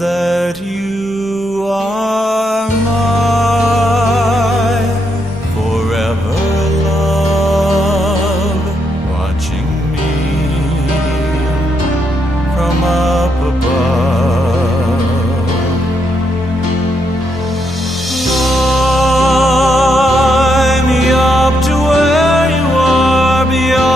that you are my forever love, watching me from up above?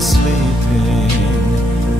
Sleeping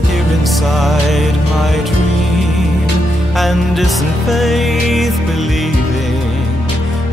here inside my dream? And isn't faith believing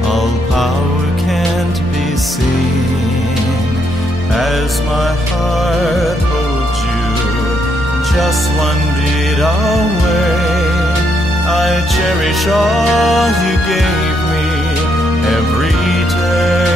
all power can't be seen? As my heart holds you just one beat away, I cherish all you gave me every day.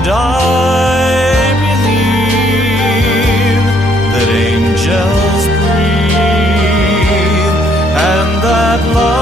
And I believe that angels breathe and that love.